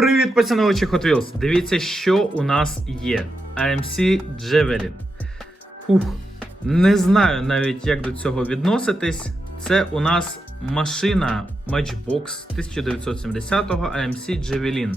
Привіт, поціновувачі Hot Wheels! Дивіться, що у нас є. AMC Javelin. Хух, не знаю навіть, як до цього відноситись. Це у нас машина Matchbox 1970-го AMC Javelin.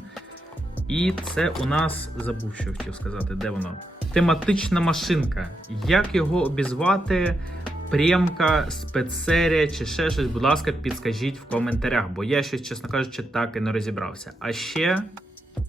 І це у нас забув, що хотів сказати, де воно? Тематична машинка. Як його обізвати? Прємка, спецсерія чи ще щось, будь ласка, підскажіть в коментарях, бо я щось, чесно кажучи, так і не розібрався. А ще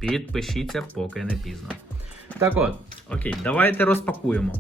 підпишіться, поки не пізно. Так от, окей, давайте розпакуємо.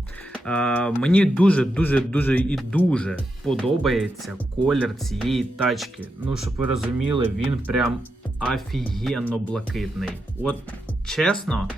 Е, мені дуже, дуже, дуже і дуже подобається колір цієї тачки. Ну, щоб ви розуміли, він прям офігенно блакитний. От чесно.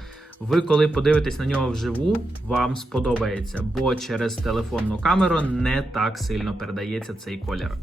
Ви, коли подивитесь на нього вживу, вам сподобається, бо через телефонну камеру не так сильно передається цей колір.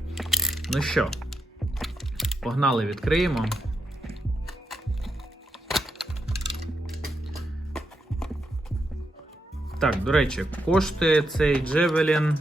Ну що, погнали, відкриємо. Так, до речі, коштує цей Джевелін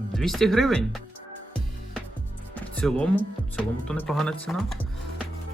200 гривень. В цілому, в цілому то непогана ціна.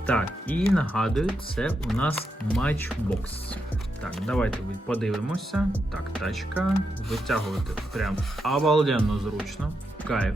Так, і нагадую, це у нас матчбокс. Так, давайте подивимося. Так, тачка. Витягувати прям обалденно зручно. Кайф.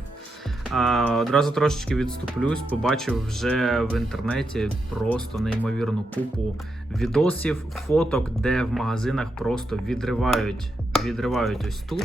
А, Одразу трошечки відступлюсь, побачив вже в інтернеті просто неймовірну купу відосів, фоток, де в магазинах просто відривають, відривають ось тут.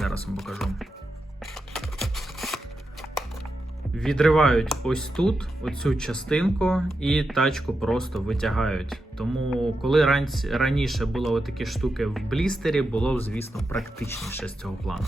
Зараз вам покажу. Відривають ось тут оцю частинку і тачку просто витягають. Тому, коли раніше були такі штуки в блістері, було, звісно, практичніше з цього плану.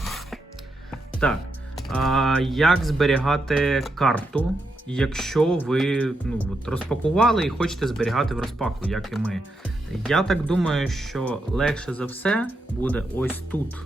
Так, а, як зберігати карту, якщо ви ну, от, розпакували і хочете зберігати в розпаку, як і ми? Я так думаю, що легше за все буде ось тут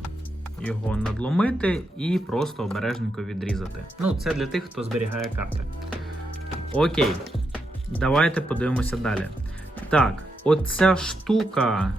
його надломити і просто обережненько відрізати. Ну, це для тих, хто зберігає карти. Окей, давайте подивимося далі. Так, оця штука,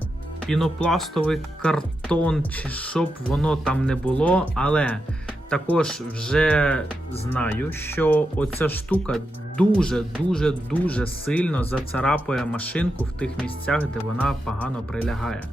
пінопластовий картон, чи щоб воно там не було, але також вже знаю, що оця штука дуже-дуже дуже сильно зацарапує машинку в тих місцях, де вона погано прилягає.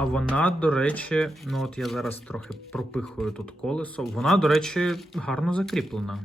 А вона, до речі, ну от я зараз трохи пропихую тут колесо. Вона, до речі, гарно закріплена.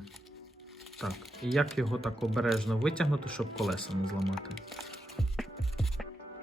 Так, і як його так обережно витягнути, щоб колеса не зламати?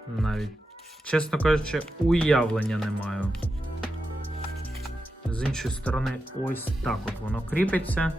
Навіть, чесно кажучи, уявлення не маю. З іншої сторони, ось так от воно кріпиться,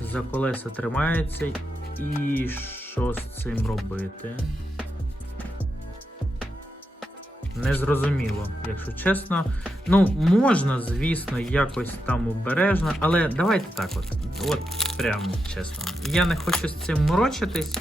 за колеса тримається. І що з цим робити? Незрозуміло, якщо чесно. Ну, можна, звісно, якось там обережно, але давайте так от. От прямо чесно. Я не хочу з цим морочитись.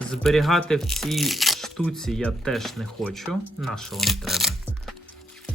Зберігати в цій штуці я теж не хочу. На що треба?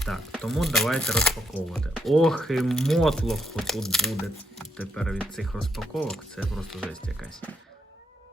Так, тому давайте розпаковувати. Ох, і мотлоху тут буде тепер від цих розпаковок. Це просто жесть якась.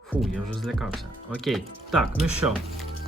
Фу, я вже злякався. Окей. Так, ну що,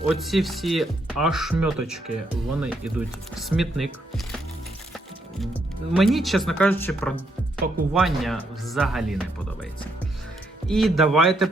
оці всі ашмьоточки, вони йдуть в смітник. Мені, чесно кажучи, про пакування взагалі не подобається. І давайте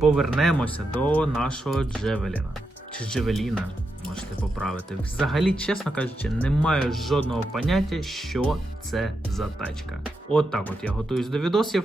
повернемося до нашого Джевеліна. Чи Джевеліна, можете поправити. Взагалі, чесно кажучи, не маю жодного поняття, що це за тачка. От от я готуюсь до відосів.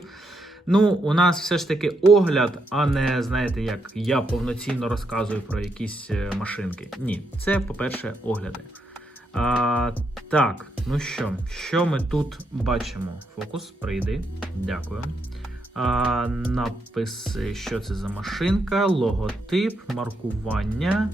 Ну, у нас все ж таки огляд, а не знаєте, як я повноцінно розказую про якісь е, машинки. Ні, це, по-перше, огляди. А, Так, ну що, що ми тут бачимо? Фокус, прийди. Дякую. А, Написи, що це за машинка, логотип, маркування.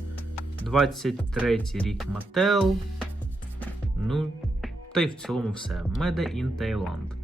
23 рік Mattel. Ну, та й в цілому все. Made in Thailand.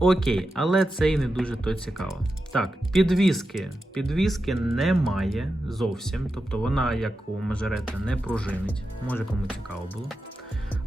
Окей, але це і не дуже то цікаво. Так, підвіски. Підвіски немає зовсім. Тобто вона, як у мажорета, не пружинить. Може кому цікаво було.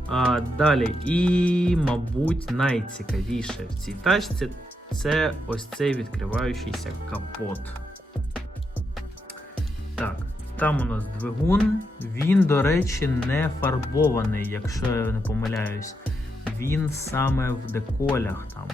А, Далі, і, мабуть, найцікавіше в цій тачці це ось цей відкриваючийся капот. Так, там у нас двигун. Він, до речі, не фарбований, якщо я не помиляюсь. Він саме в деколях там.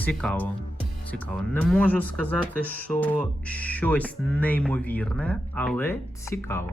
Цікаво. цікаво. Не можу сказати, що щось неймовірне, але цікаво.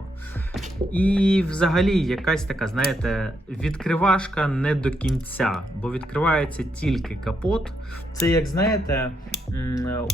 І взагалі якась така, знаєте, відкривашка не до кінця, бо відкривається тільки капот. Це, як знаєте,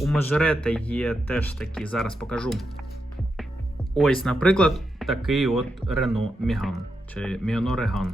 у мажорета є теж такі, зараз покажу. Ось, наприклад, такий от Renault Megane чи Mégane Regan.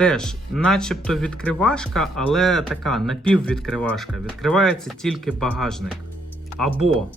Теж, начебто, відкривашка, але така напіввідкривашка. Відкривається тільки багажник. Або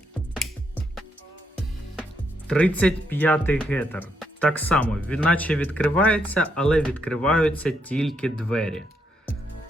35-й гетер. Так само, наче відкривається, але відкриваються тільки двері.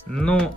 Ну,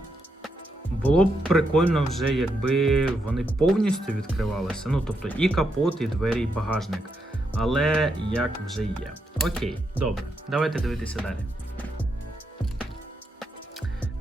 було б прикольно вже, якби вони повністю відкривалися. Ну, тобто і капот, і двері, і багажник. Але як вже є. Окей, добре, давайте дивитися далі.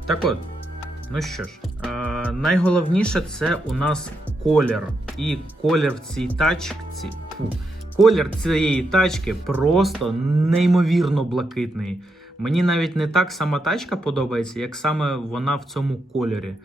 Так от, ну що ж, е, найголовніше це у нас колір. І колір в цій тачці. Фу, колір цієї тачки просто неймовірно блакитний. Мені навіть не так сама тачка подобається, як саме вона в цьому кольорі.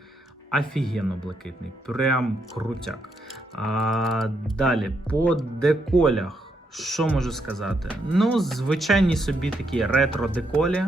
Офігенно блакитний, прям крутяк. А, далі, по деколях. Що можу сказати? Ну, звичайні собі такі ретро-деколі.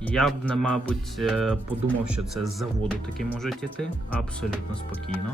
Я б, мабуть, е, подумав, що це з заводу такі можуть іти. Абсолютно спокійно.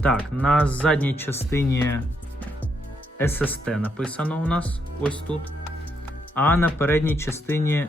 Так, на задній частині SST написано у нас ось тут. А на передній частині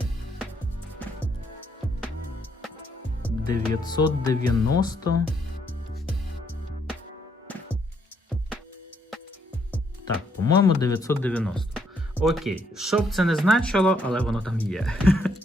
990. Так, по-моєму, 990. Окей, що б це не значило, але воно там є.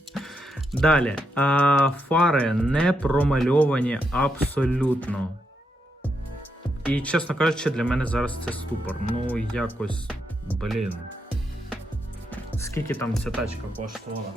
Далі. А, фари не промальовані абсолютно. І, чесно кажучи, для мене зараз це ступор. Ну, якось, блін. Скільки там ця тачка коштувала?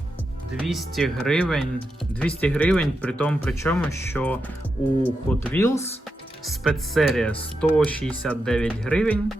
200 гривень. 200 гривень, при тому, причому, що у Hot Wheels спецсерія 169 гривень,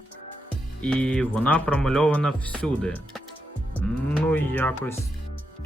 і вона промальована всюди. Ну, якось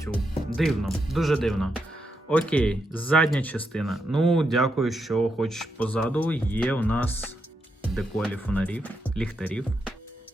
тю, дивно, дуже дивно. Окей, задня частина. Ну, дякую, що хоч позаду є у нас деколі фонарів, ліхтарів,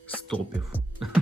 стопів.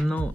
Ну,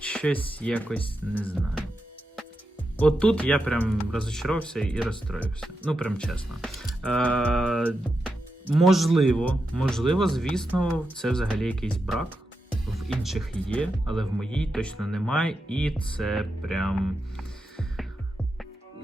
щось якось не знаю. От я прям розочаровався і розстроївся. Ну, прям чесно. Е, можливо, можливо, звісно, це взагалі якийсь брак. В інших є, але в моїй точно немає. І це прям.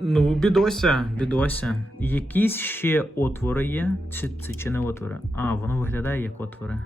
Ну, бідося, бідося. Якісь ще отвори є. Чи це чи не отвори? А, воно виглядає як отвори.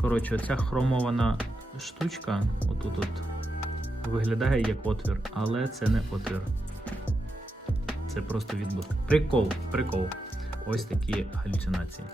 Коротше, оця хромована штучка, отут от, виглядає як отвір, але це не отвір. Це просто відблиск. Прикол, прикол. Ось такі галюцинації.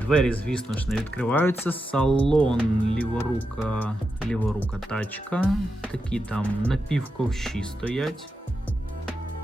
Двері, звісно ж, не відкриваються. Салон, ліворука, ліворука тачка. Такі там напівковші стоять.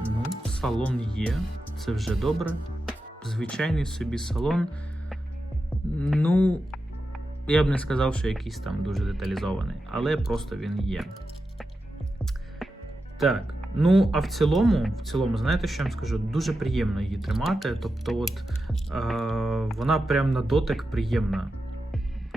Ну, салон є, це вже добре. Звичайний собі салон. Ну, я б не сказав, що якийсь там дуже деталізований, але просто він є. Так, ну а в цілому, в цілому, знаєте, що я вам скажу? Дуже приємно її тримати. Тобто, от е, вона прям на дотик приємна.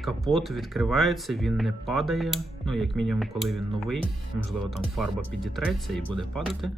Капот відкривається, він не падає. Ну, як мінімум, коли він новий. Можливо, там фарба підітреться і буде падати.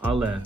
Але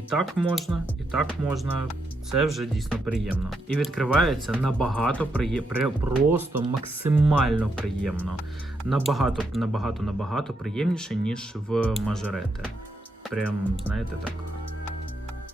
і так можна, і так можна. Це вже дійсно приємно. І відкривається набагато приє... при- просто максимально приємно. Набагато, набагато, набагато приємніше, ніж в мажорети. Прям, знаєте, так.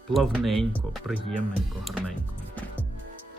Плавненько, приємненько, гарненько.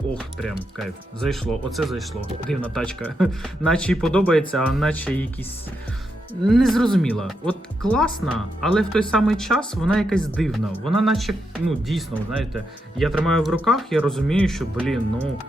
Ох, прям кайф. Зайшло, оце зайшло. Дивна тачка. Наче й подобається, а наче якісь. Незрозуміла. От класна, але в той самий час вона якась дивна. Вона, наче, ну, дійсно, знаєте, я тримаю в руках, я розумію, що, блін, ну,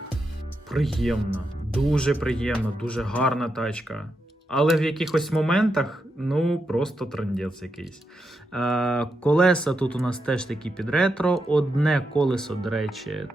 приємна. Дуже приємна, дуже гарна тачка. Але в якихось моментах, ну, просто трендець якийсь. Е, колеса тут у нас теж такі під ретро. Одне колесо, до речі,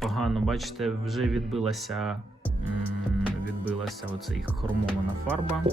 погано, бачите, вже відбилася, відбилася оцей хромована фарба.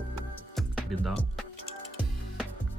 Біда.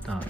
Так.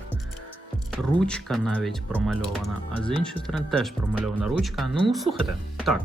ручка навіть промальована, а з іншої сторони теж промальована ручка. Ну, слухайте, так.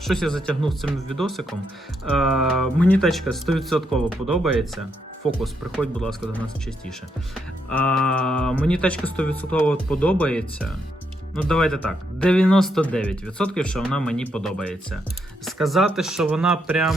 Щось я затягнув цим відосиком. Е, мені тачка 100% подобається. Фокус, приходь, будь ласка, до нас частіше. А, мені тачка 100% подобається. Ну, давайте так. 99%, що вона мені подобається. Сказати, що вона прям.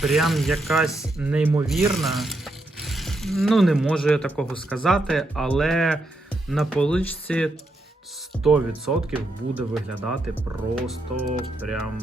Прям якась неймовірна. Ну, не можу я такого сказати, але на поличці 100% буде виглядати просто прям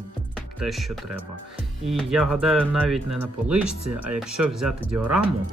те, що треба. І я гадаю, навіть не на поличці, а якщо взяти діораму,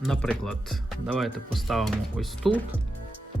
наприклад, давайте поставимо ось тут.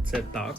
Це так.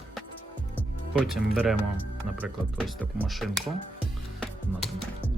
Потім беремо, наприклад, ось таку машинку.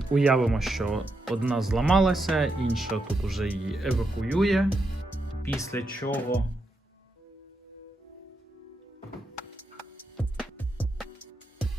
Уявимо, що одна зламалася, інша тут уже її евакуює. Після чого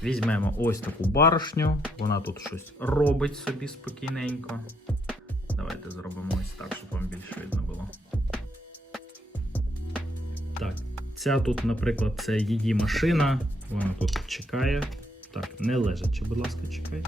візьмемо ось таку баришню, вона тут щось робить собі спокійненько. Давайте зробимо ось так, щоб вам більше видно було. Так, ця тут, наприклад, це її машина. Вона тут чекає. Так, не лежачи, будь ласка, чекай.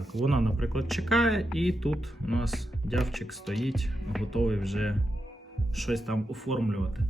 Так, вона, наприклад, чекає, і тут у нас дявчик стоїть, готовий вже щось там оформлювати.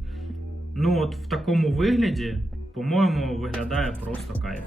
Ну, от в такому вигляді, по-моєму, виглядає просто кайф.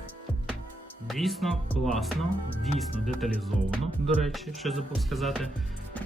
Дійсно класно, дійсно деталізовано, до речі, що я забув сказати.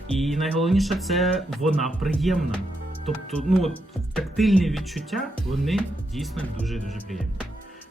І найголовніше, це вона приємна. Тобто, ну тактильні відчуття, вони дійсно дуже-дуже приємні.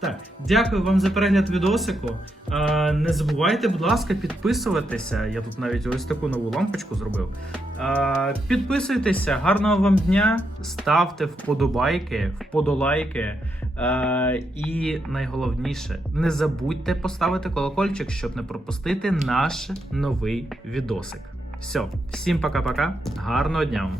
Так, дякую вам за перегляд відосику. Е, не забувайте, будь ласка, підписуватися. Я тут навіть ось таку нову лампочку зробив. Е, підписуйтеся, гарного вам дня, ставте вподобайки, вподолайки. Е, і найголовніше, не забудьте поставити колокольчик, щоб не пропустити наш новий відосик. Все, всім пока-пока, гарного дня вам!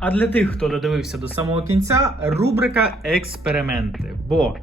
А для тих, хто додивився до самого кінця, рубрика експерименти. Бо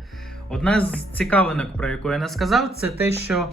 одна з цікавинок, про яку я не сказав, це те, що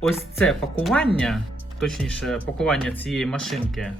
ось це пакування, точніше, пакування цієї машинки, е,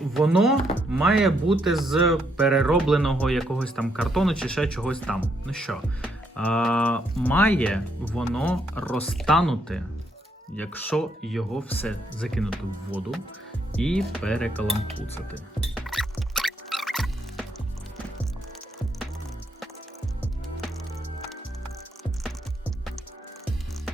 воно має бути з переробленого якогось там картону чи ще чогось там. Ну що, е, має воно розтанути, якщо його все закинути в воду і перекалампуцати.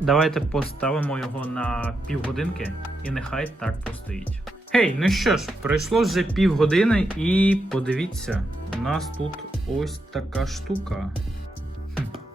Давайте поставимо його на півгодинки і нехай так постоїть. Гей, ну що ж, пройшло вже півгодини, і подивіться, у нас тут ось така штука.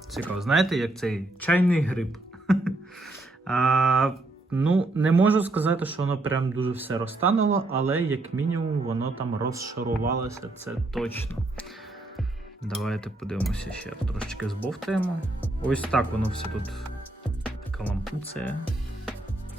Цікаво, знаєте, як цей чайний гриб. а, ну, не можу сказати, що воно прям дуже все розтануло, але як мінімум воно там розшарувалося, це точно. Давайте подивимося ще трошечки збовтаємо. Ось так воно все тут калампуція.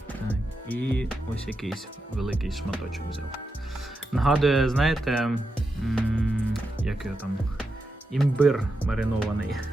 Так, і ось якийсь великий шматочок взяв. Нагадує, знаєте, як його там, імбир маринований.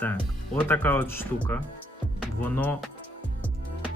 Так, отака от штука. Воно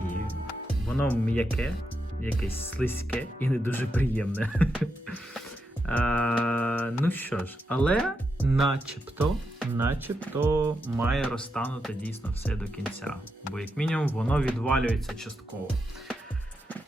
і воно м'яке, якесь слизьке і не дуже приємне. А, ну що ж, але начебто, начебто має розтанути дійсно все до кінця. Бо, як мінімум, воно відвалюється частково.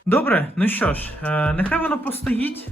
Добре, ну що ж, е, нехай воно постоїть.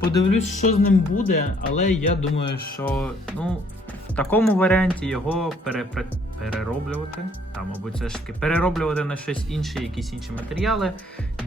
Подивлюсь, що з ним буде, але я думаю, що ну, в такому варіанті його перепре... перероблювати, там, мабуть, все ж таки перероблювати на щось інше, якісь інші матеріали,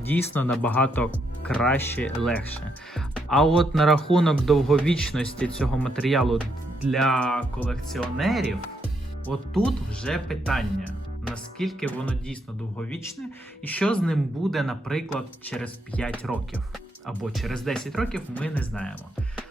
дійсно набагато краще і легше. А от на рахунок довговічності цього матеріалу для колекціонерів, отут вже питання. Наскільки воно дійсно довговічне, і що з ним буде, наприклад, через 5 років або через 10 років, ми не знаємо.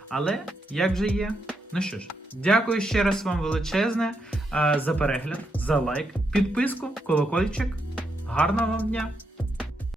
Але як же є? Ну що ж, дякую ще раз вам величезне за перегляд, за лайк, підписку, колокольчик. Гарного вам дня!